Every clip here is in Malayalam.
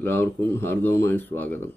എല്ലാവർക്കും ഹാർദവമായ സ്വാഗതം.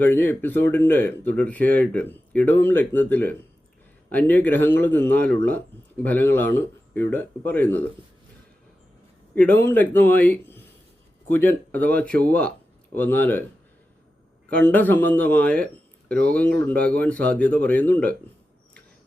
കഴിഞ്ഞ എപ്പിസോഡിന്റെ തുടർച്ചയായിട്ട് ഇടവും ലഗ്നത്തിൽ അന്യഗ്രഹങ്ങൾ നിന്നാലുള്ള ഫലങ്ങളാണ് ഇവിടെ പറയുന്നത്. ഇടവും ലഗ്നമായി കുജൻ അഥവാ ചൊവ്വ വന്നാൽ കണ്ഠസംബന്ധമായ രോഗങ്ങൾ ഉണ്ടാകുവാൻ സാധ്യത പറയുന്നുണ്ട്.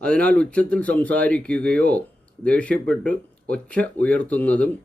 അതിനാൽ ഉച്ചത്തിൽ സംസാരിക്കുകയോ ദേഷ്യപ്പെട്ട് ഒച്ച ഉയർത്തുന്നതും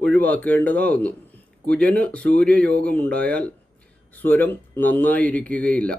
ഒഴിവാക്കേണ്ടതാവുന്നു. കുജന് സൂര്യയോഗമുണ്ടായാൽ സ്വരം നന്നായിരിക്കുകയില്ല.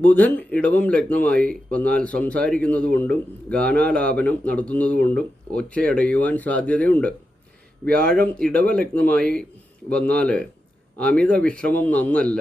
ബുധൻ ഇടവം ലഗ്നമായി വന്നാൽ സംസാരിക്കുന്നതുകൊണ്ടും ഗാനാലാപനം നടത്തുന്നതുകൊണ്ടും ഒച്ചയടയുവാൻ സാധ്യതയുണ്ട്. വ്യാഴം ഇടവ ലഗ്നമായി വന്നാൽ അമിത വിശ്രമം നന്നല്ല.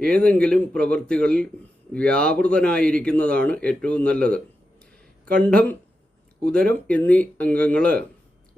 ഏതെങ്കിലും പ്രവൃത്തികളിൽ വ്യാപൃതനായിരിക്കുന്നതാണ് ഏറ്റവും നല്ലത്. കണ്ഠം ഉദരം എന്നീ അംഗങ്ങൾ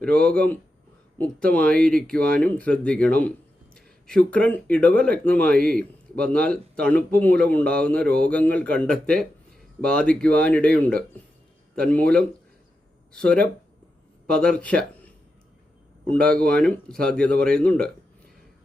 രോഗം മുക്തമായിരിക്കുവാനും ശ്രദ്ധിക്കണം. ശുക്രൻ ഇടവലഗ്നമായി വന്നാൽ തണുപ്പ് മൂലമുണ്ടാകുന്ന രോഗങ്ങൾ കണ്ടെത്തെ ബാധിക്കുവാനിടയുണ്ട്. തന്മൂലം സ്വരപതർച്ച ഉണ്ടാകുവാനും സാധ്യത പറയുന്നുണ്ട്.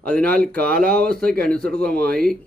അതിനാൽ കാലാവസ്ഥയ്ക്കനുസൃതമായി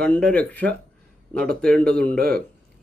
കണ്ഠരക്ഷ നടത്തേണ്ടതുണ്ട്.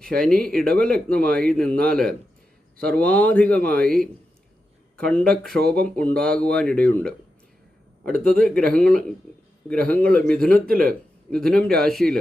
ശനി ഇടവലഗ്നമായി നിന്നാൽ സർവാധികമായി കണ്ഠക്ഷോഭം ഉണ്ടാകുവാനിടയുണ്ട്. അടുത്തത് ഗ്രഹങ്ങൾ ഗ്രഹങ്ങൾ മിഥുനത്തിൽ മിഥുനം രാശിയിൽ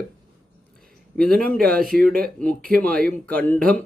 മിഥുനം രാശിയുടെ മുഖ്യമായും കണ്ഠം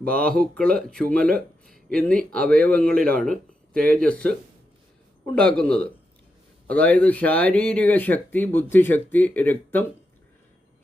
ബാഹുക്കൾ ചുമൽ എന്നീ അവയവങ്ങളിലാണ് തേജസ് ഉണ്ടാക്കുന്നത്. അതായത് ശാരീരിക ശക്തി ബുദ്ധിശക്തി രക്തം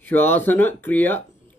ശ്വാസന ക്രിയ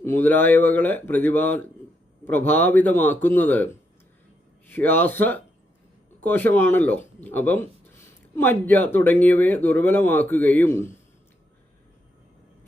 മുതലായവകളെ പ്രതിഭാ പ്രഭാവിതമാക്കുന്നത് ശ്വാസകോശമാണല്ലോ അപ്പം മജ്ജ തുടങ്ങിയവയെ ദുർബലമാക്കുകയും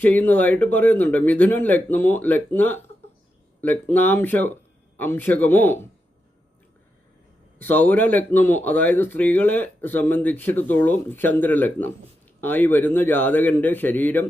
ചെയ്യുന്നതായിട്ട് പറയുന്നുണ്ട്. മിഥുനൻ ലഗ്നമോ ലഗ്ന ലഗ്നാംശ അംശകമോ സൗരലഗ്നമോ അതായത് സ്ത്രീകളെ സംബന്ധിച്ചിടത്തോളം ചന്ദ്രലഗ്നം. ആയി വരുന്ന ജാതകന്റെ ശരീരം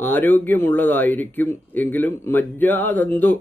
ആരോഗ്യമുള്ളതായിരിക്കും എങ്കിലും മജ്ജാതന്തു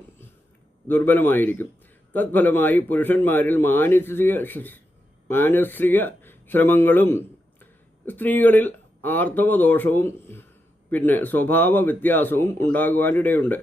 ദുർബലമായിരിക്കും. തത്ഫലമായി പുരുഷന്മാരിൽ മാനസിക മാനസിക ശ്രമങ്ങളും സ്ത്രീകളിൽ ആർത്തവദോഷവും പിന്നെ സ്വഭാവ വ്യത്യാസവും ഉണ്ടാകുവാനിടയുണ്ട്.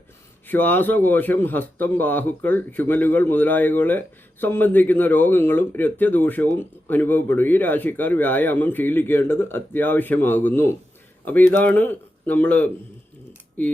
ശ്വാസകോശം ഹസ്തം ബാഹുക്കൾ ചുമലുകൾ മുതലായവകളെ സംബന്ധിക്കുന്ന രോഗങ്ങളും രക്തദൂഷവും അനുഭവപ്പെടും. ഈ രാശിക്കാർ വ്യായാമം ശീലിക്കേണ്ടത് അത്യാവശ്യമാകുന്നു. അപ്പോൾ ഇതാണ് നമ്മൾ ഈ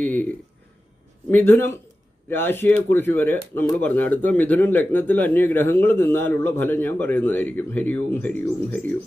മിഥുനം രാശിയെക്കുറിച്ച് വരെ നമ്മൾ പറഞ്ഞു അടുത്ത മിഥുനം ലഗ്നത്തിൽ അന്യഗ്രഹങ്ങൾ നിന്നാലുള്ള ഫലം ഞാൻ പറയുന്നതായിരിക്കും. ഹരിയും ഹരിയും ഹരിയും.